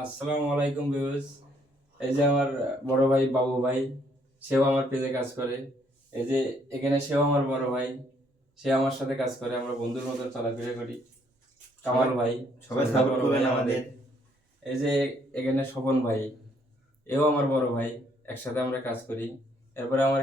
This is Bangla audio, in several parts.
আসসালামু আলাইকুম ভিউজ এই যে আমার বড় ভাই বাবু ভাই সেও আমার পেজে কাজ করে। এই যে এখানে সেও আমার বড় ভাই সে আমার সাথে কাজ করে। আমরা বন্ধুর মতো চলাফেরা করি। কামাল ভাই সবাই সাপোর্ট করবেন আমাদের। এই যে এখানে স্বপন ভাই এও আমার বড় ভাই একসাথে আমরা কাজ করি। এরপরে আমার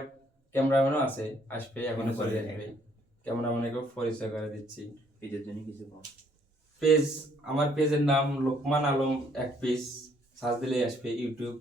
ক্যামেরাম্যানও আছে আসবে এখনও চলে আসবে। ক্যামেরাম্যানকেও পরিচয় করে দিচ্ছি। পেজের জন্য কিছু পেজ আমার পেজের নাম লোকমান আলম এক পেজ সার্চ দিলেই আসবে ইউটিউব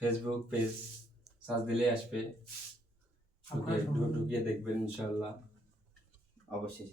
ফেসবুক পেজ সার্চ দিলেই আসবে। ঢুকিয়ে দেখবেন ইনশাল্লাহ অবশ্যই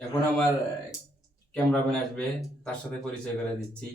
এখন আমার ক্যামেরাম্যান আসবে তার সাথে পরিচয় করে দিচ্ছি।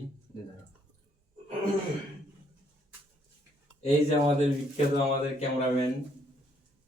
এই যে আমাদের বিখ্যাত আমাদের ক্যামেরাম্যান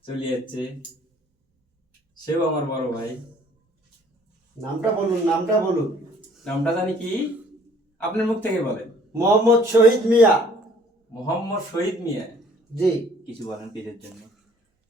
চলে যাচ্ছে সেও আমার বড় ভাই। নামটা বলুন নামটা বলুন। নামটা জানি কি? আপনার মুখ থেকে বলেন। মোহাম্মদ শহীদ মিয়া। মোহাম্মদ শহীদ মিয়া? জি। কিছু বলেন পেজের জন্য।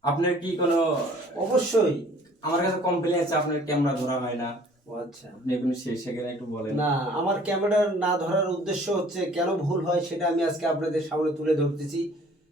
আপনার কি কোনো অবশ্যই। আমার কাছে কমপ্লেন আছে আপনার ক্যামেরা ধরা হয় না। ও আচ্ছা। আপনি সে সেখানে একটু বলেন। না আমার ক্যামেরা না ধরার উদ্দেশ্য হচ্ছে কেন ভুল হয় সেটা আমি আজকে আপনাদের সামনে তুলে ধরতেছি।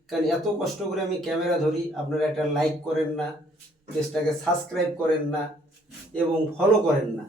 কারণ এত কষ্ট করে আমি ক্যামেরা ধরি আপনারা একটা লাইক করেন না পেজটাকে সাবস্ক্রাইব করেন না এবং ফলো করেন না।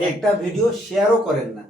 একটা ভিডিও শেয়ারও করেন না।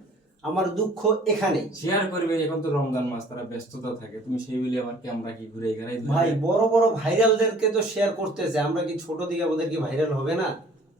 আমার দুঃখ এখানে শেয়ার করবে এখন তো রমজান মাস তারা ব্যস্ততা থাকে। তুমি সেই বলে আমার ক্যামেরা কি ঘুরে এখানে ভাই বড় বড় ভাইরালদেরকে তো শেয়ার করতে করতেছে। আমরা কি ছোট দিকে আমাদের কি ভাইরাল হবে না?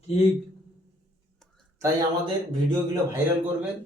ঠিক। তাই আমাদের ভিডিওগুলো ভাইরাল করবেন।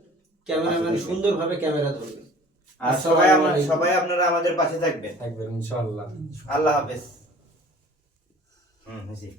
ক্যামেরাম্যান সুন্দরভাবে ক্যামেরা ধরবেন। আর সবাই সবাই আপনারা আমাদের পাশে থাকবেন। থাকবেন ইনশাআল্লাহ। আল্লাহ হাফেজ। হুম জি।